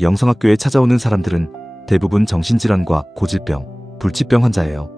영성학교에 찾아오는 사람들은 대부분 정신질환과 고질병, 불치병 환자예요.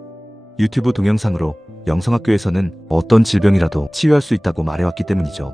유튜브 동영상으로 영성학교에서는 어떤 질병이라도 치유할 수 있다고 말해왔기 때문이죠.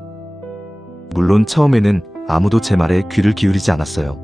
물론 처음에는 아무도 제 말에 귀를 기울이지 않았어요.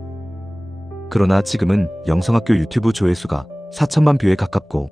그러나 지금은 영성학교 유튜브 조회수가 4천만 뷰에 가깝고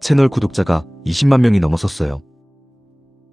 채널 구독자가 20만 명이 넘어섰어요.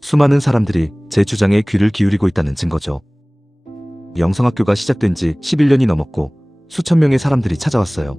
수많은 사람들이 제 주장에 귀를 기울이고 있다는 증거죠. 영성학교가 시작된 지 11년이 넘었고 수천 명의 사람들이 찾아왔어요.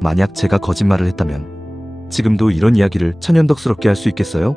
만약 제가 거짓말을 했다면 지금도 이런 이야기를 천연덕스럽게 할 수 있겠어요?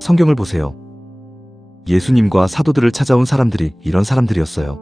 성경을 보세요. 예수님과 사도들을 찾아온 사람들이 이런 사람들이었어요.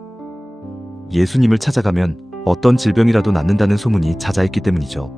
예수님을 찾아가면 어떤 질병이라도 낫는다는 소문이 자자했기 때문이죠.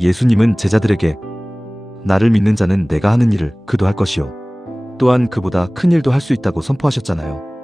예수님은 제자들에게 나를 믿는 자는 내가 하는 일을 그도 할 것이요. 또한 그보다 큰 일도 할 수 있다고 선포하셨잖아요.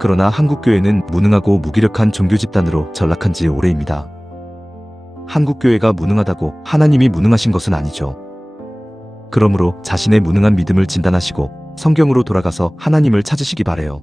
그러나 한국교회는 무능하고 무기력한 종교 집단으로 전락한 지 오래입니다. 한국교회가 무능하다고 하나님이 무능하신 것은 아니죠. 그러므로 자신의 무능한 믿음을 진단하시고 성경으로 돌아가서 하나님을 찾으시기 바래요.